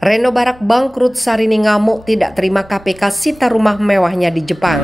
Reno Barak bangkrut Sarini ngamuk tidak terima KPK sita rumah mewahnya di Jepang.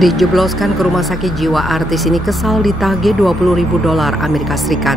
Dijebloskan ke rumah sakit jiwa artis ini kesal ditagih 20 ribu dolar Amerika Serikat.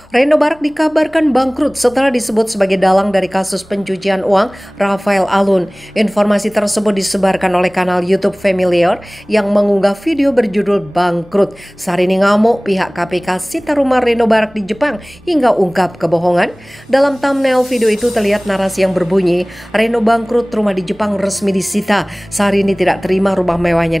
Reno Barak dikabarkan bangkrut setelah disebut sebagai dalang dari kasus pencucian uang Rafael Alun. Informasi tersebut disebarkan oleh kanal YouTube Familiar yang mengunggah video berjudul Bangkrut. Sarini ngamuk pihak KPK sita rumah Reno Barak di Jepang hingga ungkap kebohongan. Dalam thumbnail video itu terlihat narasi yang berbunyi, Reno bangkrut rumah di Jepang resmi disita. Sarini tidak terima rumah mewahnya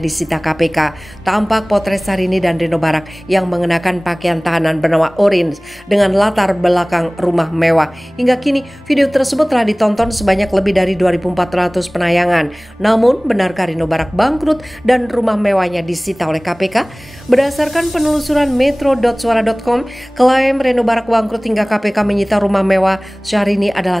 disita KPK. Tampak potret Sarini dan Reno Barak yang mengenakan pakaian tahanan bernama orange latar belakang rumah mewah. Hingga kini video tersebut telah ditonton sebanyak lebih dari 2.400 penayangan. Namun benarkah Rino Barak bangkrut dan rumah mewahnya disita oleh KPK? Berdasarkan penelusuran metro.suara.com, klaim Reno Barak bangkrut hingga KPK menyita rumah mewah Syahrini adalah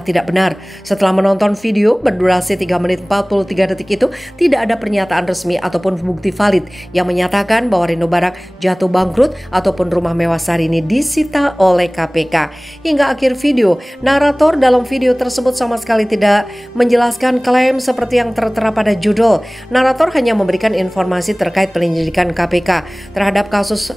tidak benar. Setelah menonton video berdurasi 3 menit 43 detik itu, tidak ada pernyataan resmi ataupun bukti valid yang menyatakan bahwa Reno Barak jatuh bangkrut ataupun rumah mewah Syahrini disita oleh oleh KPK. Hingga akhir video, narator dalam video tersebut sama sekali tidak menjelaskan klaim seperti yang tertera pada judul. Narator hanya memberikan informasi terkait penyelidikan KPK terhadap kasus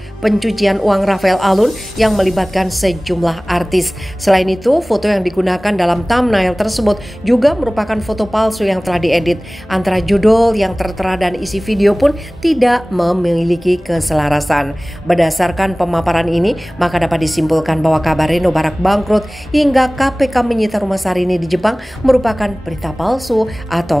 pencucian uang Rafael Alun yang melibatkan sejumlah artis. Selain itu, foto yang digunakan dalam thumbnail tersebut juga merupakan foto palsu yang telah diedit. Antara judul yang tertera dan isi video pun tidak memiliki keselarasan. Berdasarkan pemaparan ini, maka dapat disimpulkan mengatakan bahwa kabar Reno Barak bangkrut hingga KPK menyita rumah Sarini di Jepang merupakan berita palsu atau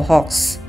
hoax.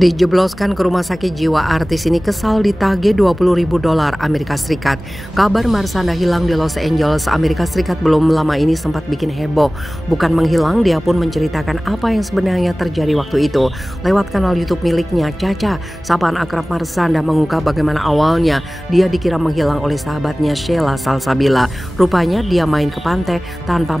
Dijebloskan ke rumah sakit jiwa artis ini kesal ditagih 20 ribu dolar Amerika Serikat. Kabar Marsanda hilang di Los Angeles, Amerika Serikat belum lama ini sempat bikin heboh. Bukan menghilang, dia pun menceritakan apa yang sebenarnya terjadi waktu itu. Lewat kanal YouTube miliknya, Caca, sapaan akrab Marsanda mengungkap bagaimana awalnya dia dikira menghilang oleh sahabatnya Sheila Salsabila. Rupanya dia main ke pantai tanpa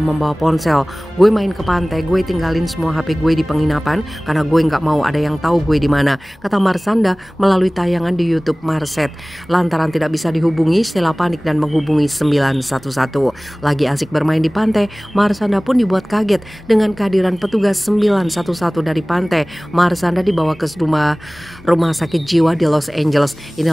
membawa ponsel. Gue main ke pantai, gue tinggalin semua HP gue di penginapan karena gue nggak mau ada yang tahu gue di mana, kata Marsanda melalui tayangan di YouTube Marset. Lantaran tidak bisa dihubungi, Stella panik dan menghubungi 911. Lagi asik bermain di pantai, Marsanda pun dibuat kaget dengan kehadiran petugas 911 dari pantai. Marsanda dibawa ke rumah rumah sakit jiwa di Los Angeles. Ini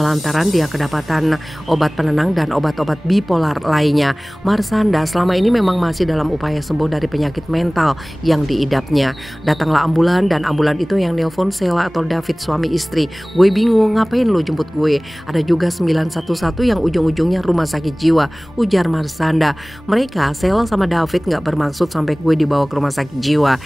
lantaran dia kedapatan obat penenang dan obat-obat bipolar lainnya. Marsanda selama ini memang masih dalam upaya sembuh dari penyakit mental yang diidapnya. Datanglah ambulan dan ambulan itu yang nelpon Sela atau David suami istri. Gue bingung ngapain lo jemput gue. Ada juga 911 yang ujung-ujungnya rumah sakit jiwa. Ujar Marsanda. Mereka, Sela sama David nggak bermaksud sampai gue dibawa ke rumah sakit jiwa.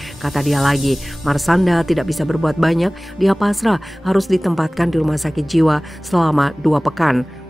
Kata dia lagi. Marsanda tidak bisa berbuat banyak. Dia pasrah harus ditempatkan di rumah sakit jiwa selama dua pekan.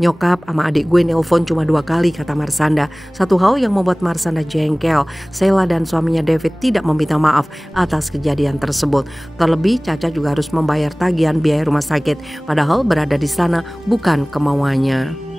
Nyokap sama adik gue nelpon cuma dua kali kata Marsanda. Satu hal yang membuat Marsanda jengkel. Sela dan suaminya David tidak meminta maaf atas kejadian tersebut. Terlebih Caca juga harus membayar tagihan biaya rumah sakit. Padahal berada di sana bukan kemauannya.